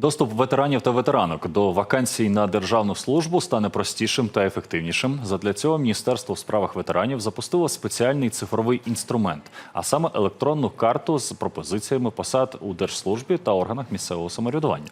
Доступ ветеранів та ветеранок до вакансій на державну службу стане простішим та ефективнішим. Задля цього Міністерство у справах ветеранів запустило спеціальний цифровий інструмент, а саме електронну карту з пропозиціями посад у держслужбі та органах місцевого самоврядування.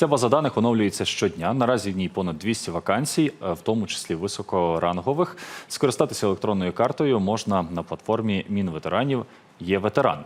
Ця база даних оновлюється щодня. Наразі в ній понад 200 вакансій, е, в тому числі високорангових. Скористатися електронною картою можна на платформі Мінветеранів є ветеран.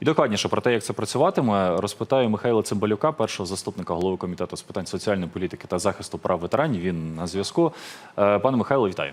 І докладніше про те, як це працюватиме, розпитаю Михайла Цимбалюка, першого заступника голови комітету з питань соціальної політики та захисту прав ветеранів. Він на зв'язку. Е, Пане Михайло, вітаю.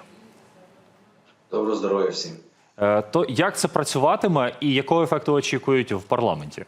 Доброго здоров'я всім. Е, То як це працюватиме і якого ефекту очікують в парламенті?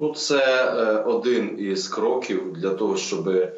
Ну, це е, один із кроків для того, щоб е,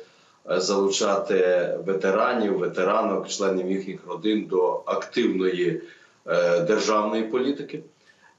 залучати ветеранів, ветеранок, членів їхніх родин до активної е, державної політики.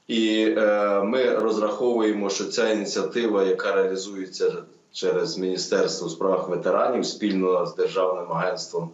І ми розраховуємо, що ця ініціатива, яка реалізується через Міністерство у справах ветеранів спільно з Державним агентством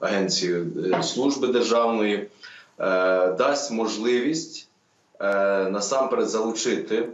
Агенцією служби державної, дасть можливість насамперед залучити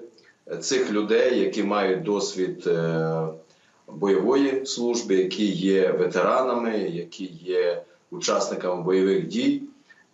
цих людей, які мають досвід е, бойової служби, які є ветеранами, які є учасниками бойових дій.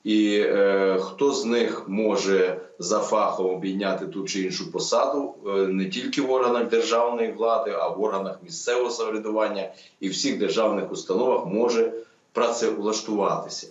І е, хто з них може за фахом обійняти ту чи іншу посаду е, не тільки в органах державної влади, а в органах місцевого самоврядування і всіх державних установах може працевлаштуватися.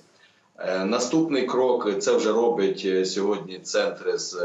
Е, наступний крок це вже робить сьогодні центри з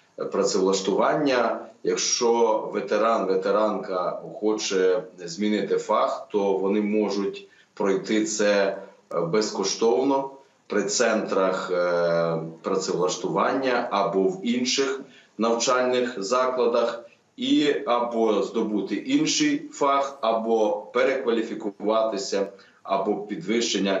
працевлаштування. Якщо ветеран, ветеранка хоче змінити фах, то вони можуть пройти це е, безкоштовно при центрах е, працевлаштування або в інших навчальних закладах, і або здобути інший фах, або перекваліфікуватися, або підвищення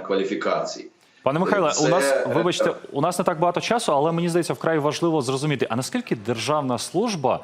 кваліфікації. Пане Михайле, у нас вибачте, у нас не так багато часу, але мені здається, вкрай важливо зрозуміти, а наскільки державна служба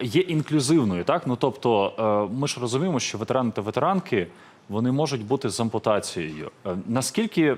є інклюзивною, так? Ну тобто, е, ми ж розуміємо, що ветерани та ветеранки вони можуть бути з ампутацією. Е, Наскільки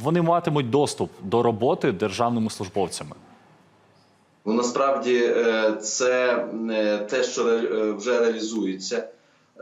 вони матимуть доступ до роботи державними службовцями? Ну насправді е, це те, що вже реалізується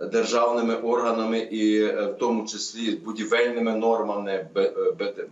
державними органами, і е, в тому числі будівельними нормами, Б- Б-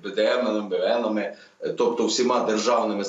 БНами, е, тобто всіма державними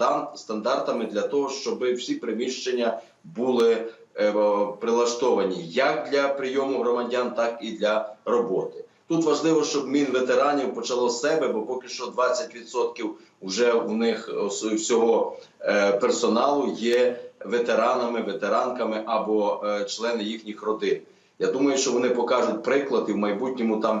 стандартами для того, щоб всі приміщення були е, прилаштовані як для прийому громадян, так і для роботи. Тут важливо, щоб Мінветеранів почало з себе, бо поки що 20% вже у них всього е, персоналу є ветеранами, ветеранками або е, члени їхніх родин. Я думаю, що вони покажуть приклад, і в майбутньому там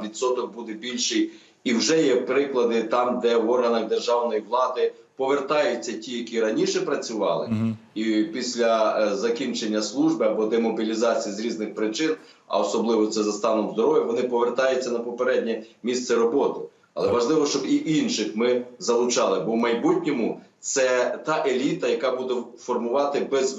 відсоток буде більший. І вже є приклади там, де в органах державної влади повертаються ті, які раніше працювали, і після е, закінчення служби або демобілізації з різних причин, а особливо це за станом здоров'я, вони повертаються на попереднє місце роботи. Але важливо, щоб і інших ми залучали, бо в майбутньому це та еліта, яка буде формувати без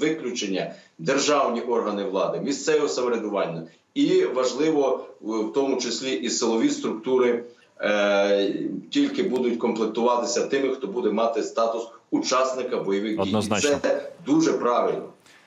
виключення державні органи влади, місцеве самоврядування, і важливо в тому числі і силові структури е, тільки будуть комплектуватися тими, хто буде мати статус учасника бойових дій. Однозначно. Це дуже правильно.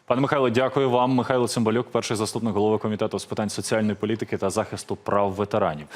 Пане Михайло, дякую вам. Михайло Цимбалюк, перший заступник голови комітету з питань соціальної політики та захисту прав ветеранів.